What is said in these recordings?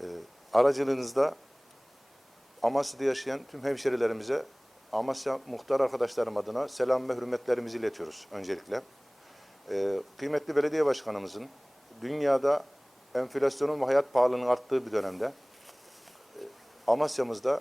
Ee, aracılığınızda Amasya'da yaşayan tüm hemşerilerimize Amasya muhtar arkadaşlarım adına selam ve hürmetlerimizi iletiyoruz öncelikle. Ee, kıymetli belediye başkanımızın dünyada enflasyonun ve hayat pahalılığının arttığı bir dönemde e, Amasya'mızda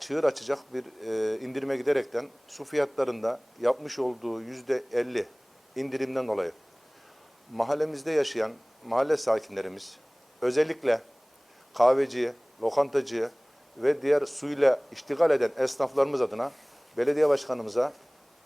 çığır açacak bir e, indirime giderekten su fiyatlarında yapmış olduğu yüzde 50 indirimden dolayı mahallemizde yaşayan mahalle sakinlerimiz özellikle kahveci, lokantacı ve diğer suyla iştigal eden esnaflarımız adına belediye başkanımıza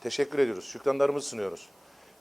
teşekkür ediyoruz. Şükranlarımızı sunuyoruz.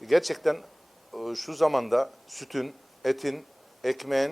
Gerçekten e, şu zamanda sütün, etin, ekmeğin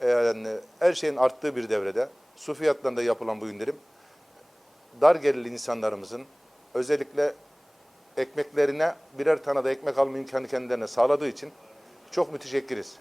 e, yani her şeyin arttığı bir devrede su fiyatlarında yapılan bu indirim dar gelirli insanlarımızın özellikle ekmeklerine birer tane de ekmek alma imkanı kendilerine sağladığı için çok müteşekkiriz.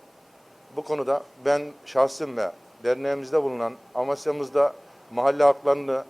Bu konuda ben şahsım ve derneğimizde bulunan Amasya'mızda mahalle halklarını,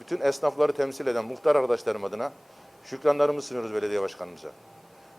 bütün esnafları temsil eden muhtar arkadaşlarım adına şükranlarımızı sunuyoruz belediye başkanımıza.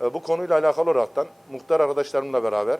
E, Bu konuyla alakalı olaraktan muhtar arkadaşlarımla beraber e,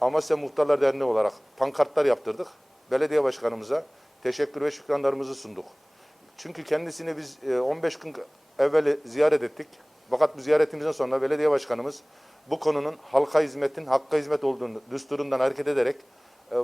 Amasya Muhtarlar Derneği olarak pankartlar yaptırdık. Belediye başkanımıza teşekkür ve şükranlarımızı sunduk. Çünkü kendisini biz e, 15 gün evvel ziyaret ettik. Fakat bu ziyaretimizden sonra belediye başkanımız bu konunun halka hizmetin hakka hizmet olduğunu düsturundan hareket ederek e,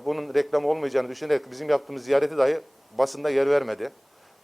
bunun reklam olmayacağını düşünerek bizim yaptığımız ziyareti dahi basında yer vermedi.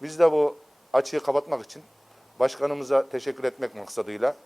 Biz de bu açığı kapatmak için başkanımıza teşekkür etmek maksadıyla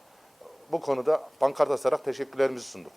bu konuda pankart asarak teşekkürlerimizi sunduk.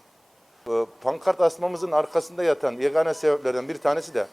E, Pankart asmamızın arkasında yatan yegane sebeplerden bir tanesi de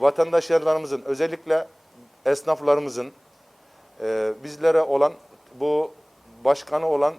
vatandaşlarımızın özellikle esnaflarımızın e, bizlere olan bu başkanı olan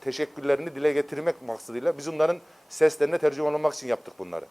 teşekkürlerini dile getirmek maksadıyla biz onların seslerine tercüman olmak için yaptık bunları.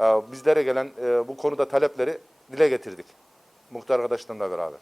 E, bizlere gelen e, bu konuda talepleri dile getirdik muhtar arkadaşlarımla beraber.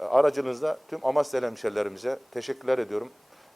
E, aracılığınızda tüm Amasya hemşerilerimize teşekkürler ediyorum.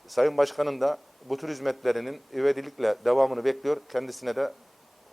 Sayın Başkan'ın da bu tür hizmetlerinin ivedilikle devamını bekliyor. Kendisine de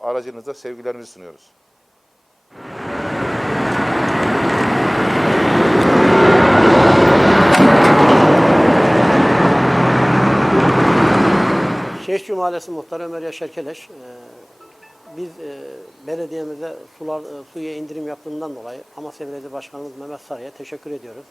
aracılığınızda sevgilerimizi sunuyoruz. Şehitçi Mahallesi Muhtarı Ömer Yaşar Keleş. Biz e, belediyemize sular, e, suya indirim yaptığından dolayı Amasya Belediye Başkanımız Mehmet Sarı'ya teşekkür ediyoruz.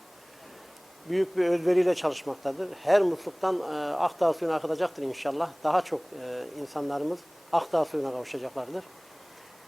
Büyük bir özveriyle çalışmaktadır. Her musluktan e, Akdağ suyuna akıtacaktır inşallah. Daha çok e, insanlarımız Akdağ suyuna kavuşacaklardır.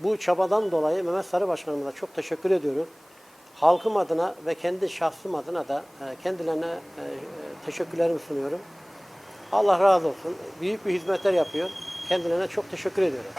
Bu çabadan dolayı Mehmet Sarı Başkanımıza çok teşekkür ediyoruz. Halkım adına ve kendi şahsım adına da e, kendilerine e, teşekkürlerimi sunuyorum. Allah razı olsun. Büyük bir hizmetler yapıyor. Kendilerine çok teşekkür ediyorum.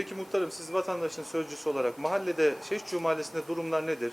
Peki muhtarım siz vatandaşın sözcüsü olarak mahallede Şehitçu Mahallesi'nde durumlar nedir?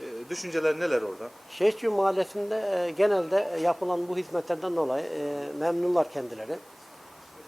Ee, düşünceler neler orada? Şehitçi Mahallesi'nde e, genelde yapılan bu hizmetlerden dolayı e, memnunlar kendileri.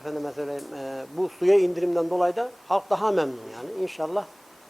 Efendime söyleyeyim, e, bu suya indirimden dolayı da halk daha memnun yani inşallah.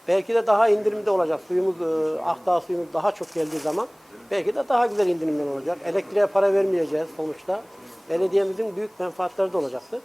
Belki de daha indirimde olacak. Suyumuz, e, Akdağ suyumuz daha çok geldiği zaman belki de daha güzel indirimler olacak. Elektriğe para vermeyeceğiz sonuçta. Belediyemizin büyük menfaatleri de olacaktır.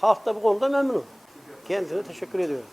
Halk da bu konuda memnun. Kendisine teşekkür ediyoruz.